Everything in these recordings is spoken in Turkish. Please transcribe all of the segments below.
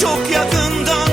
çok yakından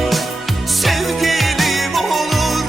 sevgilim olur?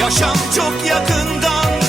Yaşam çok yakından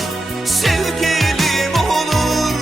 sevgilim olur?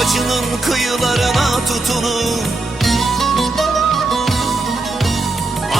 Acının kıyılarına tutunur.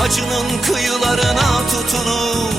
Acının kıyılarına tutunur.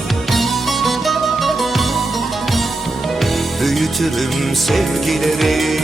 Büyütürüm sevgileri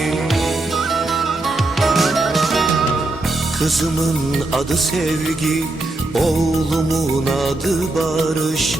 Kızımın adı Sevgi Oğlumun adı Barış.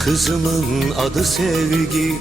Kızımın adı Sevgi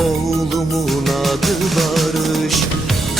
Oğlumun adı Barış.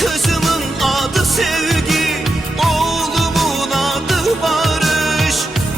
Kızımın adı Sevgi Oğlumun adı Barış.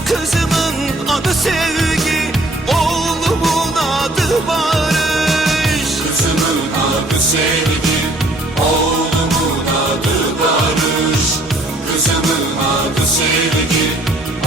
Kızımın adı Sevgi Oğlumun adı Barış. Kızımın adı Sevgi, adı Sevgi,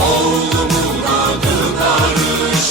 oğlumun adı Barış.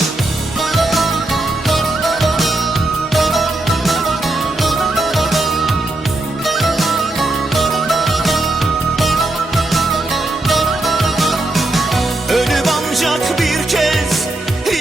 Ölüm ancak bir kez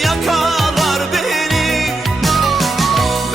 yakalar beni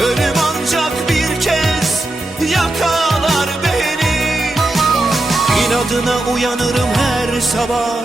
Ölüm ancak bir kez yakalar beni İnadına uyanırım her sabah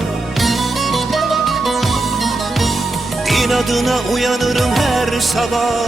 İnadına uyanırım her sabah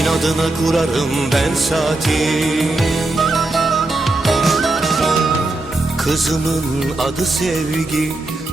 İnadına kurarım ben saati Kızımın adı Sevgi,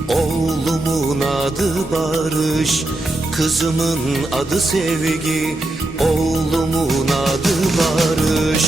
oğlumun adı Barış. Kızımın adı Sevgi, oğlumun adı Barış.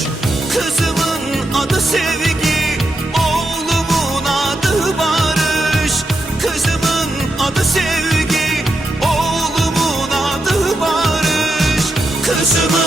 Kızımın adı Sevgi, Kızımın